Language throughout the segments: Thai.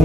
ง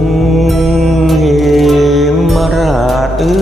เหมราชเอ้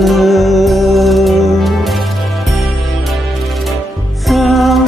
ยสร้าง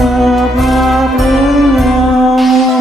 ภาพเรื่องงา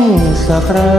มสักครา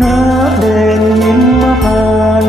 นาเด่นยิ้มมาผ่าน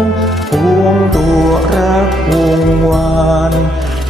พวงตัวรักวงวาน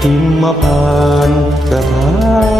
หิมมาผ่านสถา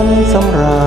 นสำรา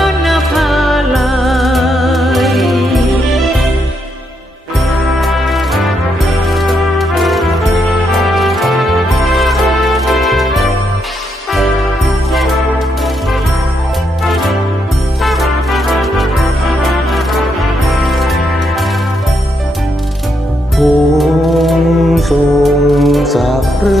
เรื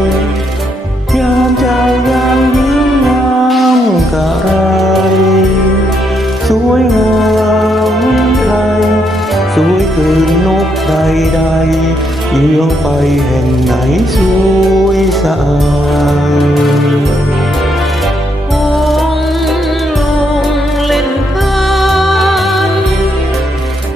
ออยามเจ้ายังยิ้มงามกะไร สวยงามไรสวยคืนนกใดใดๆเอียงไปแห่งไหนสวยสะอาด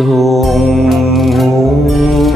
ทรงหู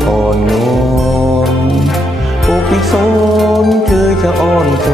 อ่อนนวโอปิสมคือจะอ่อนส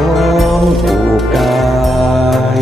มอุกาย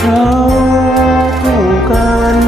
เราคู่กัน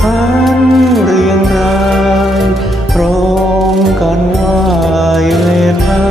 พันเรียงรายพร้อมกันไหวเวทา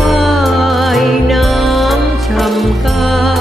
ว่ายน้ำช่ำกาย